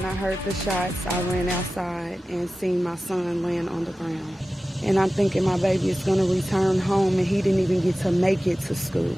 When I heard the shots, I ran outside and seen my son laying on the ground. And I'm thinking my baby is going to return home, and he didn't even get to make it to school.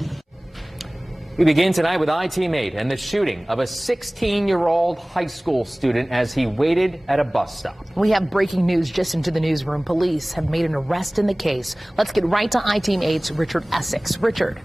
We begin tonight with iTeam8 and the shooting of a 16 year old high school student as he waited at a bus stop. We have breaking news just into the newsroom. Police have made an arrest in the case. Let's get right to iTeam8's Richard Essex. Richard.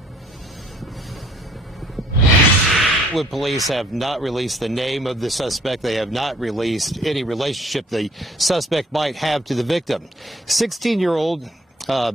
Wood police have not released the name of the suspect. They have not released any relationship the suspect might have to the victim. 16 year old uh,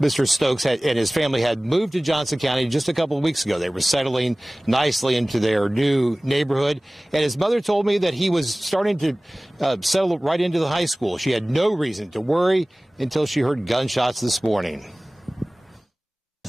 Mr. Stokes had, and his family had moved to Johnson County just a couple of weeks ago. They were settling nicely into their new neighborhood. And his mother told me that he was starting to uh, settle right into the high school. She had no reason to worry until she heard gunshots this morning.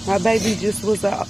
My baby just was a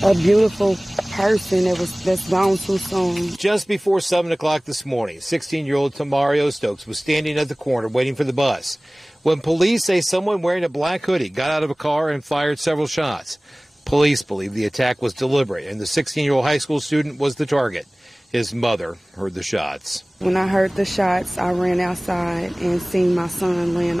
a beautiful person that was that's gone too soon. Just before seven o'clock this morning, 16-year-old Tamario Stokes was standing at the corner waiting for the bus when police say someone wearing a black hoodie got out of a car and fired several shots. Police believe the attack was deliberate and the 16-year-old high school student was the target. His mother heard the shots. When I heard the shots, I ran outside and seen my son laying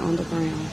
on the ground,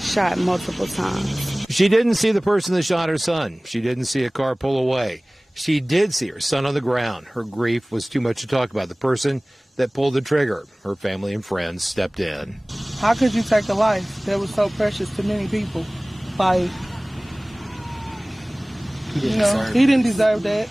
shot multiple times. She didn't see the person that shot her son. She didn't see a car pull away. She did see her son on the ground. Her grief was too much to talk about. The person that pulled the trigger, her family and friends stepped in. How could you take a life that was so precious to many people? Like, he you know, he didn't deserve that.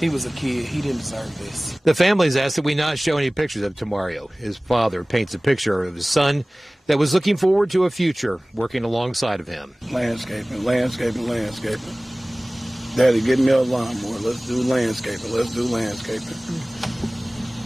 He was a kid. He didn't deserve this. The families asked that we not show any pictures of Tamario. His father paints a picture of his son that was looking forward to a future working alongside of him. Landscaping, landscaping, landscaping. Daddy, get me a lawnmower. Let's do landscaping. Let's do landscaping.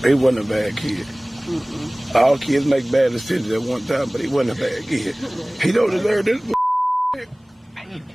He wasn't a bad kid. Mm-mm. All kids make bad decisions at one time, but he wasn't a bad kid. He don't deserve this.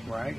Right.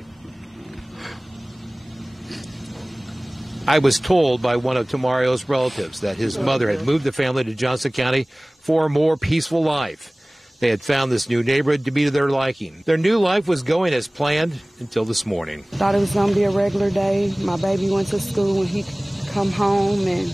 I was told by one of Tamario's relatives that his mother had moved the family to Johnson County for a more peaceful life. They had found this new neighborhood to be to their liking. Their new life was going as planned until this morning. Thought it was going to be a regular day. My baby went to school when he come home and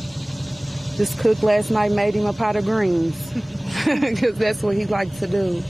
this cook last night made him a pot of greens because that's what he liked to do.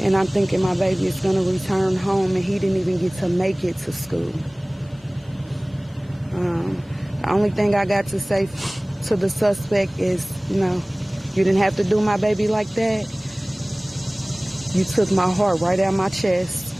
And I'm thinking my baby is going to return home and he didn't even get to make it to school. Um, the only thing I got to say to the suspect is, you know, you didn't have to do my baby like that. You took my heart right out of my chest.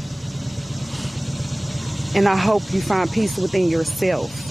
And I hope you find peace within yourself.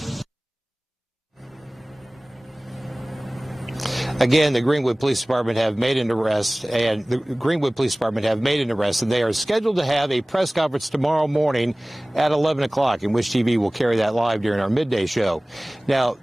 Again, the Greenwood Police Department have made an arrest, and the Greenwood Police Department have made an arrest, and they are scheduled to have a press conference tomorrow morning at 11 o'clock, in WISH-TV will carry that live during our midday show. Now,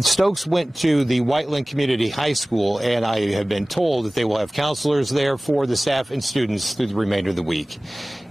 Stokes went to the Whiteland Community High School, and I have been told that they will have counselors there for the staff and students through the remainder of the week.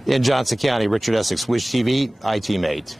In Johnson County, Richard Essex, Wish TV, iTeam 8.